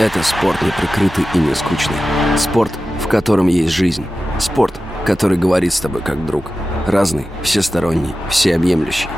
Это спорт неприкрытый и не скучный. Спорт, в котором есть жизнь. Спорт, который говорит с тобой как друг. Разный, всесторонний, всеобъемлющий.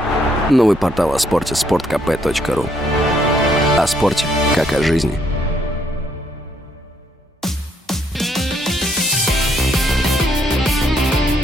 Новый портал о спорте – sportkp.ru О спорте, как о жизни.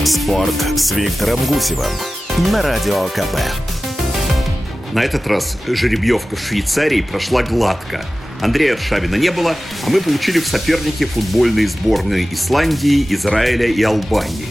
Спорт с Виктором Гусевым на Радио КП. На этот раз жеребьевка в Швейцарии прошла гладко. Андрея Аршавина не было, а мы получили в соперники футбольные сборные Исландии, Израиля и Албании.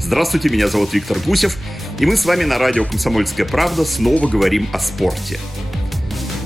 Здравствуйте, меня зовут Виктор Гусев, и мы с вами на радио «Комсомольская правда» снова говорим о спорте.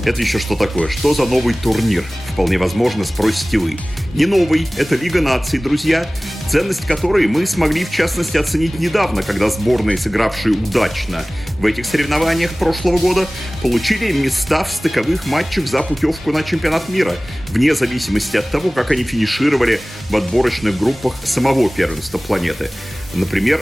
Это еще что такое? Что за новый турнир? Вполне возможно, спросите вы. Не новый, это Лига наций, друзья, ценность которой мы смогли в частности оценить недавно, когда сборные, сыгравшие удачно в этих соревнованиях прошлого года, получили места в стыковых матчах за путевку на чемпионат мира, вне зависимости от того, как они финишировали в отборочных группах самого первенства планеты. Например,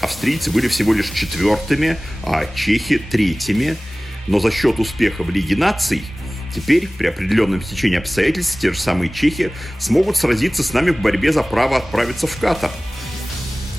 австрийцы были всего лишь четвертыми, а чехи третьими. Но за счет успеха в Лиге наций Теперь, при определенном стечении обстоятельств, те же самые чехи смогут сразиться с нами в борьбе за право отправиться в Катар.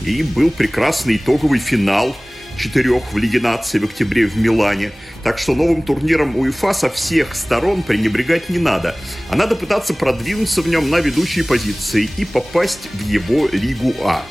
И был прекрасный итоговый финал четырех в Лиге нации в октябре в Милане. Так что новым турниром УЕФА со всех сторон пренебрегать не надо. А надо пытаться продвинуться в нем на ведущие позиции и попасть в его Лигу А.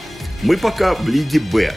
Мы пока в Лиге Б.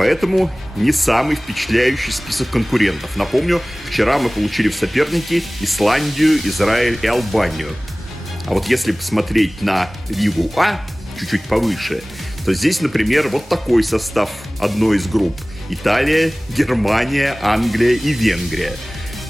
Поэтому не самый впечатляющий список конкурентов. Напомню, вчера мы получили в соперники Исландию, Израиль и Албанию. А вот если посмотреть на Лигу А, чуть-чуть повыше, то здесь, например, вот такой состав одной из групп. Италия, Германия, Англия и Венгрия.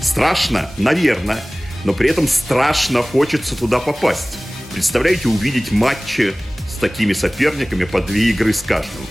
Страшно? Наверное. Но при этом страшно хочется туда попасть. Представляете, увидеть матчи с такими соперниками по две игры с каждым.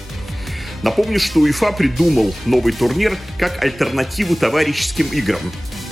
Напомню, что УЕФА придумал новый турнир как альтернативу товарищеским играм,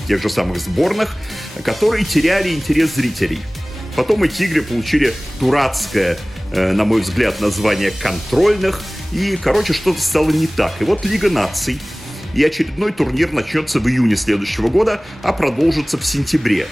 тех же самых сборных, которые теряли интерес зрителей. Потом эти игры получили дурацкое, э, на мой взгляд, название контрольных, и, короче, что-то стало не так. И вот Лига наций, и очередной турнир начнется в июне следующего года, а продолжится в сентябре.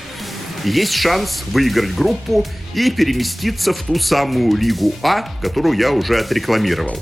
Есть шанс выиграть группу и переместиться в ту самую Лигу А, которую я уже отрекламировал.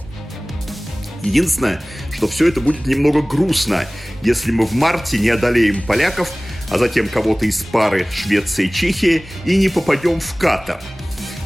Единственное, что все это будет немного грустно, если мы в марте не одолеем поляков, а затем кого-то из пары Швеция и Чехия и не попадем в Катар.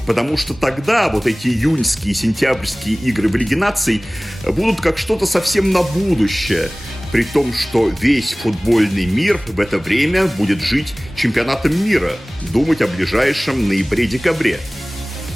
Потому что тогда вот эти июньские, сентябрьские игры в Лиге наций будут как что-то совсем на будущее. При том, что весь футбольный мир в это время будет жить чемпионатом мира, думать о ближайшем ноябре-декабре.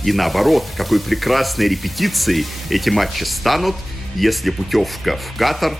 И наоборот, какой прекрасной репетицией эти матчи станут – если путевка в Катар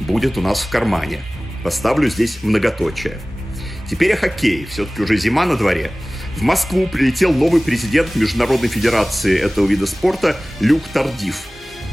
будет у нас в кармане. Поставлю здесь многоточие. Теперь о хоккее. Все-таки уже зима на дворе. В Москву прилетел новый президент Международной Федерации этого вида спорта Люк Тардив.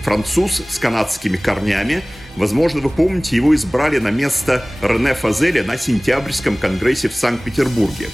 Француз с канадскими корнями. Возможно, вы помните, его избрали на место Рене Фазеля на сентябрьском конгрессе в Санкт-Петербурге.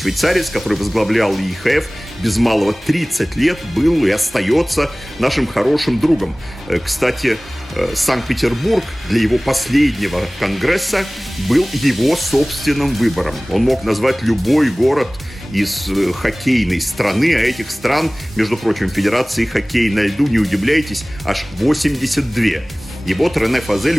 Швейцарец, который возглавлял ИХФ без малого 30 лет, был и остается нашим хорошим другом. Э, кстати, э, Санкт-Петербург для его последнего конгресса был его собственным выбором. Он мог назвать любой город из э, хоккейной страны, а этих стран, между прочим, Федерации хоккея на льду, не удивляйтесь, аж 82. И вот Рене Фазель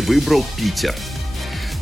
выбрал Питер –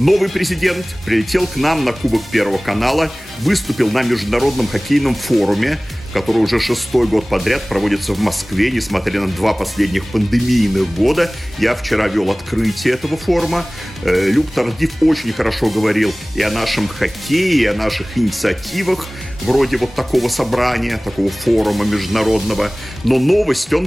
Новый президент прилетел к нам на Кубок Первого канала, выступил на Международном хоккейном форуме, который уже шестой год подряд проводится в Москве, несмотря на два последних пандемийных года. Я вчера вел открытие этого форума. Э, Люк Тардив очень хорошо говорил и о нашем хоккее, и о наших инициативах, вроде вот такого собрания, такого форума международного. Но новость он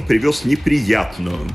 привез неприятную.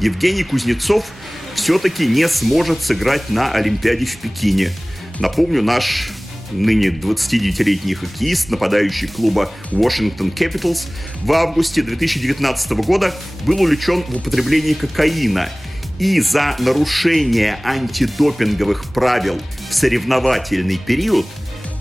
Евгений Кузнецов – все-таки не сможет сыграть на Олимпиаде в Пекине. Напомню, наш ныне 29-летний хоккеист, нападающий клуба Washington Capitals, в августе 2019 года был увлечен в употреблении кокаина и за нарушение антидопинговых правил в соревновательный период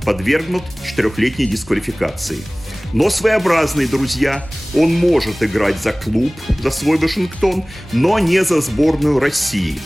подвергнут четырехлетней дисквалификации – но своеобразный, друзья. Он может играть за клуб, за свой Вашингтон, но не за сборную России.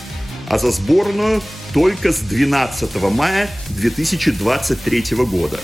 А за сборную только с 12 мая 2023 года.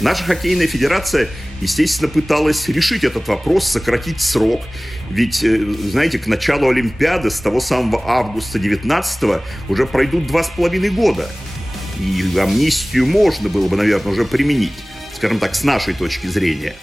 Наша хоккейная федерация, естественно, пыталась решить этот вопрос, сократить срок. Ведь, э, знаете, к началу Олимпиады с того самого августа 19 уже пройдут два с половиной года. И амнистию можно было бы, наверное, уже применить, скажем так, с нашей точки зрения.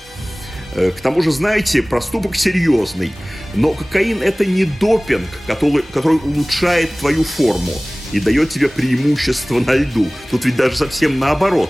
Э, к тому же, знаете, проступок серьезный. Но кокаин это не допинг, который, который улучшает твою форму и дает тебе преимущество на льду. Тут ведь даже совсем наоборот.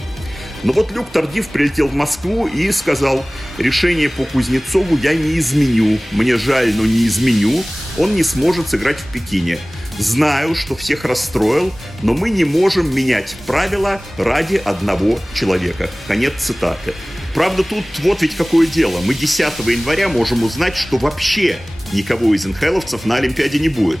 Но вот Люк Тардив прилетел в Москву и сказал, решение по Кузнецову я не изменю. Мне жаль, но не изменю. Он не сможет сыграть в Пекине. Знаю, что всех расстроил, но мы не можем менять правила ради одного человека. Конец цитаты. Правда, тут вот ведь какое дело. Мы 10 января можем узнать, что вообще никого из инхайловцев на Олимпиаде не будет.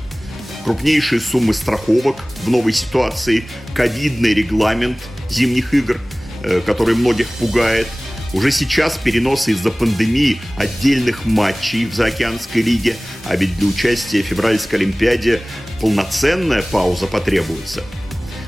Крупнейшие суммы страховок в новой ситуации, ковидный регламент зимних игр, э, который многих пугает, уже сейчас переносы из-за пандемии отдельных матчей в Заокеанской лиге, а ведь для участия в февральской Олимпиаде полноценная пауза потребуется.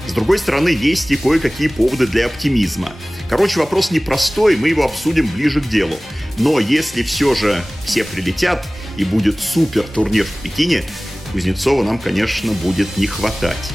С другой стороны, есть и кое-какие поводы для оптимизма – Короче, вопрос непростой, мы его обсудим ближе к делу. Но если все же все прилетят и будет супер турнир в Пекине, Кузнецова нам, конечно, будет не хватать.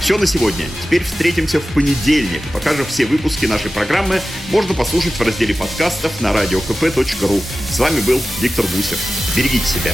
Все на сегодня. Теперь встретимся в понедельник. Пока же все выпуски нашей программы можно послушать в разделе подкастов на radiokp.ru. С вами был Виктор Гусев. Берегите себя.